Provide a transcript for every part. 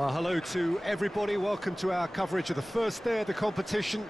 Well, hello to everybody. Welcome to our coverage of the first day of the competition.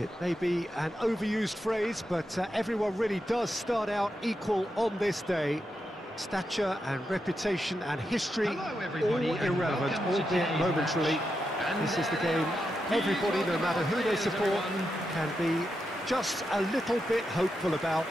It may be an overused phrase, but uh, everyone really does start out equal on this day. Stature and reputation and history, all irrelevant, albeit momentarily. This is the game everybody, no matter who they support, can be just a little bit hopeful about.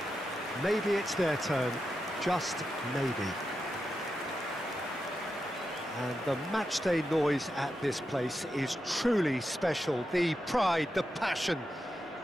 Maybe it's their turn, just maybe. And the matchday noise at this place is truly special. The pride, the passion,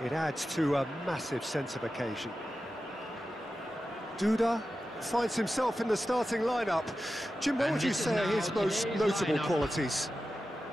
it adds to a massive sense of occasion. Duda finds himself in the starting lineup. Jim, what would you say are his most notable qualities?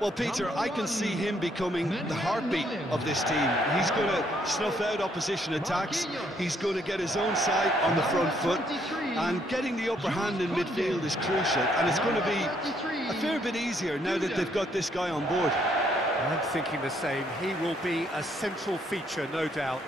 Well, Peter, I can see him becoming the heartbeat of this team. He's going to snuff out opposition attacks. He's going to get his own side on the front foot. And getting the upper hand in midfield is crucial. And it's going to be a fair bit easier now that they've got this guy on board. I'm thinking the same. He will be a central feature, no doubt.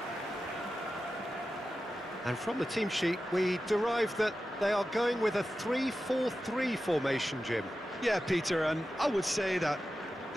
And from the team sheet, we derive that they are going with a 3-4-3 formation, Jim. Yeah, Peter, and I would say that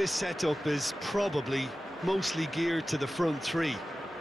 this setup is probably mostly geared to the front three.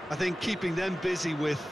I think keeping them busy with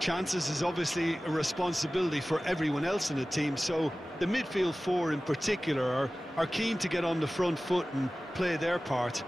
chances is obviously a responsibility for everyone else in the team, so the midfield four in particular are, are keen to get on the front foot and play their part.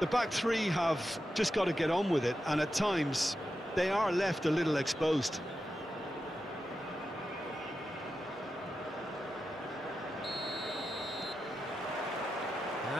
The back three have just got to get on with it, and at times they are left a little exposed.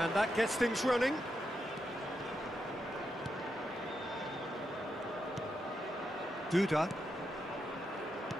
And that gets things running. Duda.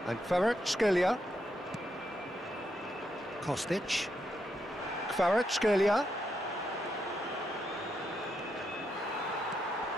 And Kvaratskhelia. Kostic. Kvaratskhelia.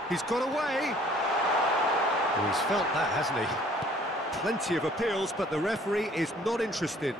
He's got away. Oh, he's felt that, hasn't he? Plenty of appeals, but the referee is not interested.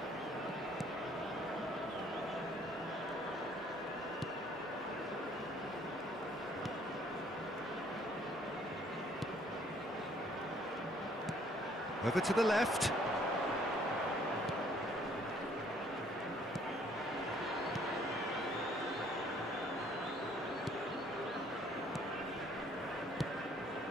Over to the left.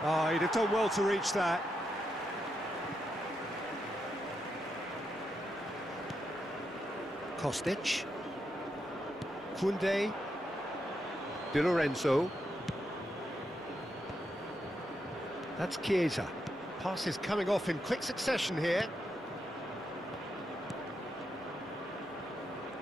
Oh, he'd have done well to reach that. Kostic. Koundé. Di Lorenzo. That's Chiesa. Passes coming off in quick succession here.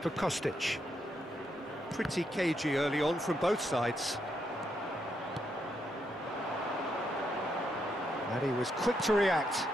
For Kostic. Pretty cagey early on from both sides. And he was quick to react.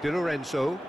Di Lorenzo.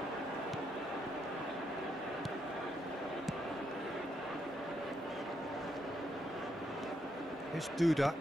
Here's Duda.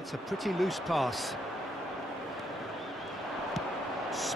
It's a pretty loose pass.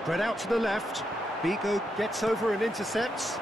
Spread out to the left. Figo gets over and intercepts.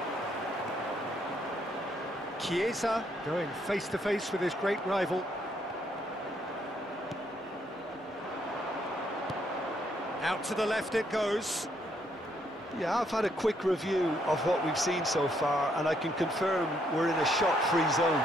Chiesa going face to face with his great rival. Out to the left it goes. Yeah, I've had a quick review of what we've seen so far, and I can confirm we're in a shot-free zone.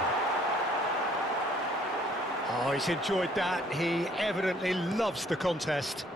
Oh, he's enjoyed that. He evidently loves the contest.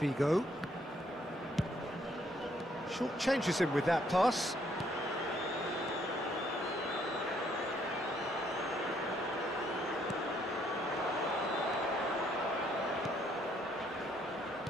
Figo. Short changes him with that pass.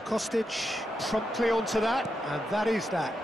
Kostic promptly onto that, and that is that.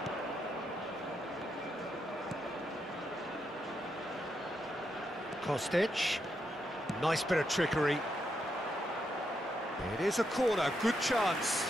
Kostic. Nice bit of trickery. It is a corner, good chance.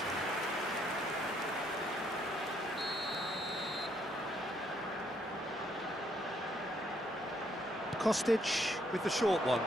Kostic with the short one.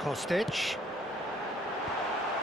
Kostic.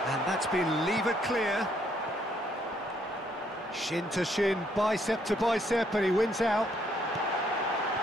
And that's been levered clear. Shin to shin, bicep to bicep, and he wins out.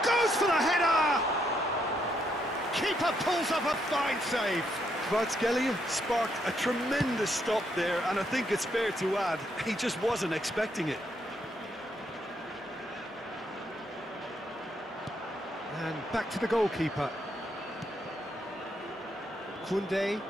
Goes for the header! Keeper pulls up a fine save. Kvaratskhelia sparked a tremendous stop there, and I think it's fair to add, he just wasn't expecting it. And back to the goalkeeper. Koundé.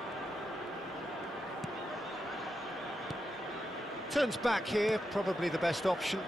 Turns back here, probably the best option.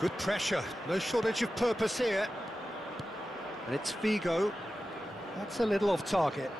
Good pressure, no shortage of purpose here. And it's Figo. That's a little off target.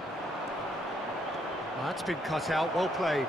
That's been cut out, well played.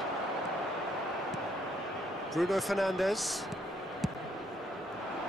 Bruno Fernandes.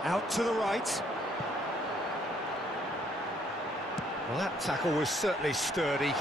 Out to the right. Well, that tackle was certainly sturdy.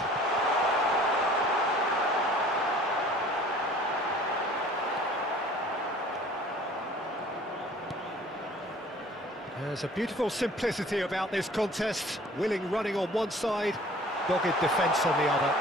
There's a beautiful simplicity about this contest. Willing running on one side, dogged defence on the other.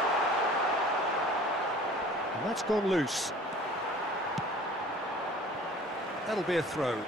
And that's gone loose. That'll be a throw.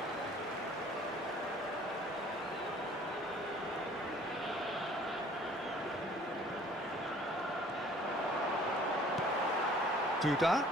Duda.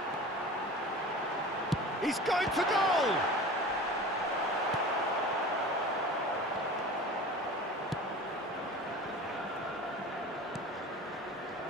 He's going for goal!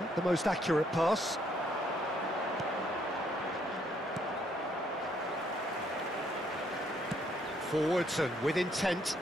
Not the most accurate pass. Forwards and with intent.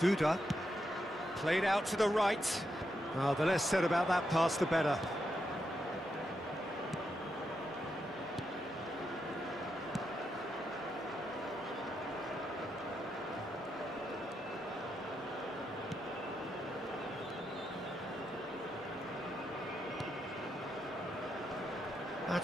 Duda. Played out to the right. Well, the less said about that pass, the better.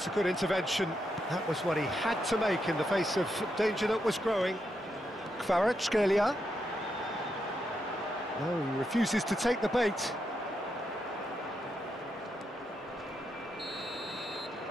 That's a good intervention. That was what he had to make in the face of danger that was growing. Kvaratskhelia. No, he refuses to take the bait.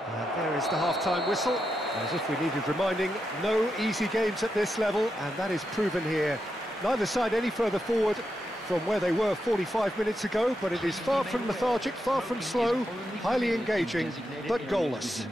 And there is the half-time whistle. As if we needed reminding, no easy games at this level, and that is proven here. Neither side any further forward from where they were 45 minutes ago, but it is far from lethargic, far from slow, highly engaging, but goalless.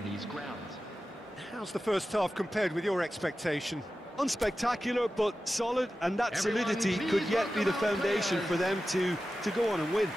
How's the first half compared with your expectation? Unspectacular, but solid, and that solidity could yet be the foundation for them to, to go on and win.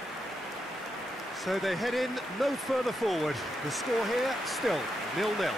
So they head in no further forward. The score here, still nil-nil.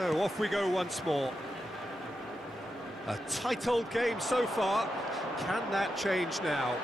So off we go once more. A tight old game so far. Can that change now?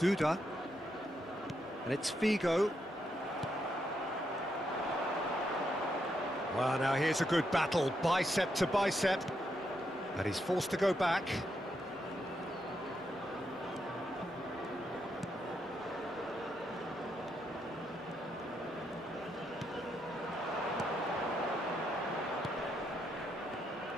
Duda. And it's Figo. Well, now here's a good battle, bicep to bicep. And he's forced to go back.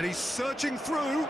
And he's searching through.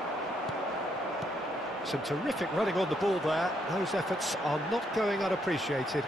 Some terrific running on the ball there. Those efforts are not going unappreciated.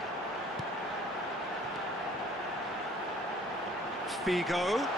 Figo.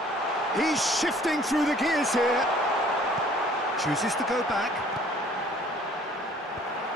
He's shifting through the gears here. Chooses to go back.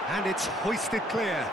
And it's hoisted clear.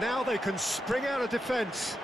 Now they can spring out of defence.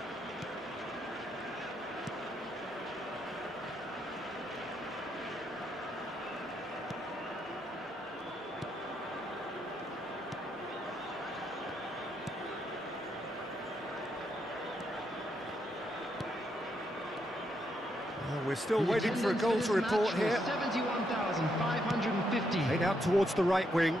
Well, we're still waiting for a goal to report here. 71,550. Played out towards the right wing.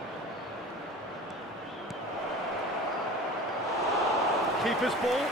Keeper's ball.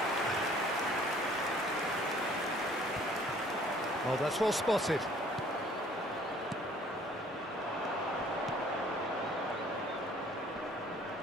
Oh, that's well spotted.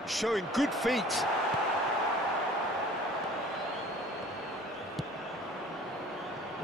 Showing good feet.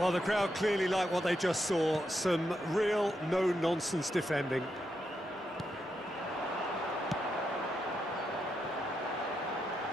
Well, the crowd clearly like what they just saw. Some real no-nonsense defending.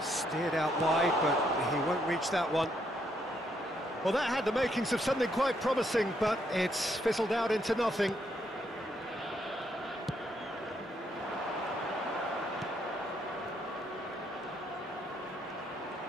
Steered out wide, but he won't reach that one. Well, that had the makings of something quite promising, but it's fizzled out into nothing.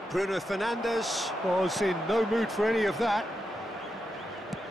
Bruno Fernandes was in no mood for any of that.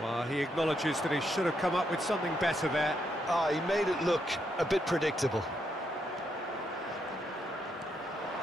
Well, he acknowledges that he should have come up with something better there. Ah, he made it look a bit predictable.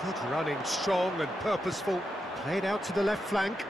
Good running, strong and purposeful. Played out to the left flank.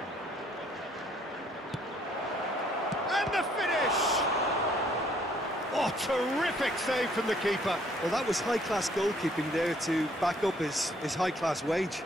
And the finish! Oh, terrific save from the keeper. Well, that was high-class goalkeeping there to back up his, his high-class wage.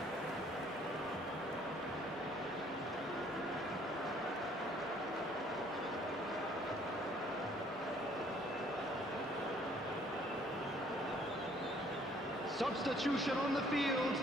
Substitution on the field.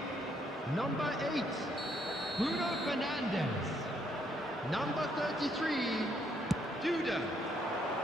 Number 8, Bruno Fernandes. Number 33, Duda.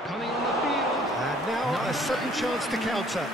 Coming on the field. And now a sudden chance to counter.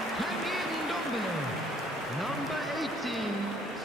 Number 18,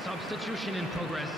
substitution in progress.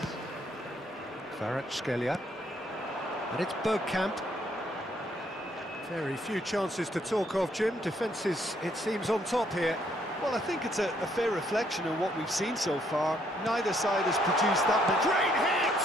Kvaratskhelia. And it's Bergkamp. Very few chances to talk of, Jim. Defences, it seems, on top here. Well, I think it's a, a fair reflection of what we've seen so far. Neither side has produced that much. Great hit!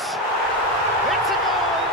It's a goal!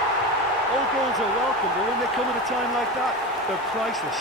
All goals are welcome, but when they come at a time like that, they're priceless.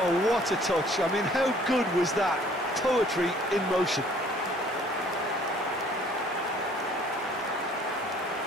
Oh, what a touch. I mean, how good was that? Poetry in motion.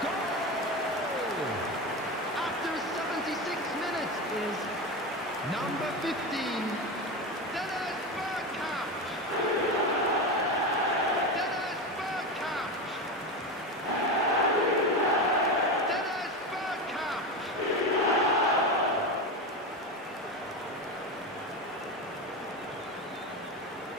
Goal! After 76 minutes is number 15, Dennis Bergkamp. Dennis Bergkamp. Dennis Bergkamp.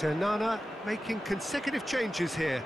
Ternana making consecutive changes here.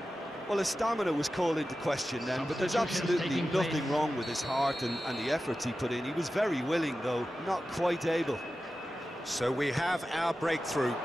Well, his stamina was called into question then, but there's absolutely taking place. nothing wrong with his heart and, and the effort he put in. He was very willing, though, not quite able. So we have our breakthrough.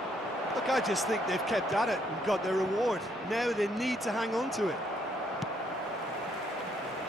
Look, I just think they've kept at it and got their reward. Now they need to hang on to it.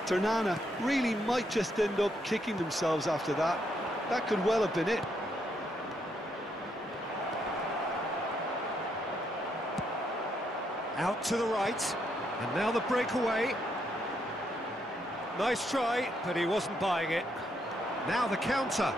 Ternana really might just end up kicking themselves after that. That could well have been it. Out to the right. And now the breakaway. Nice try, but he wasn't buying it. Now the counter.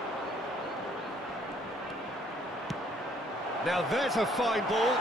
Now there's a fine ball.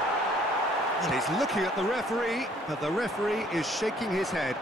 And he's looking at the referee, but the referee is shaking his head.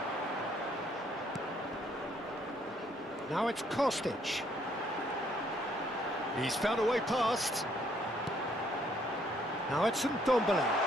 Now it's Kostic. He's found a way past. Now it's Ndombele.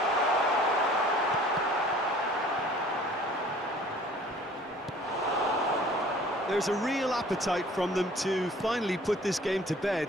There's a real appetite from them to finally put this game to bed,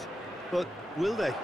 but will they?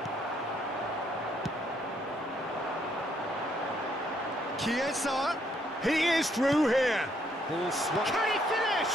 Chiesa, he is through here. Ball swung. Can he finish?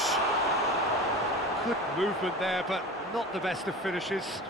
Good movement there, but not the best of finishes.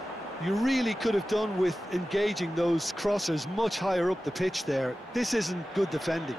You really could have done with engaging those crossers much higher up the pitch there. This isn't good defending.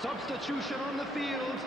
Substitution on the field.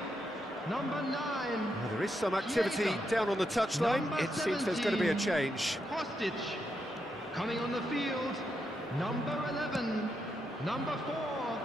Number nine. Well, there is some activity Jager. down on the touchline. It seems there's going to be a change. Hostage. Coming on the field, number 11, number 4.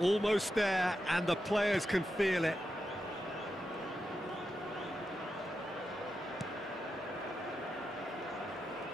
Almost there, and the players can feel it.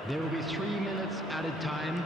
There will be three minutes added time.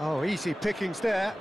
Oh, easy pickings there.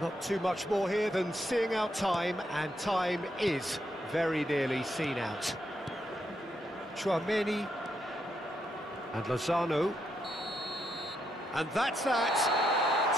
Not too much more here than seeing out time, and time is very nearly seen out. Tchouaméni and Lozano. And that's that.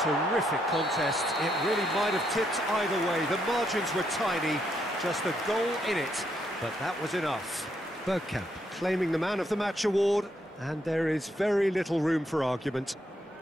Terrific contest. It really might have tipped either way. The margins were tiny, just a goal in it, but that was enough. Bergkamp claiming the Man of the Match award, and there is very little room for argument.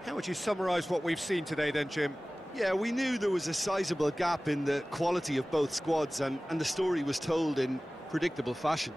How would you summarise what we've seen today then, Jim? Yeah, we knew there was a sizable gap in the quality of both squads, and, and the story was told in predictable fashion.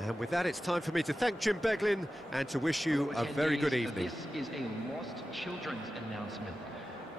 And with that, it's time for me to thank Jim Beglin and to wish you a very good evening. This is a lost children's announcement.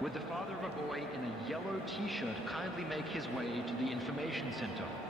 Would the father of a boy in a yellow t-shirt kindly make his way to the information center?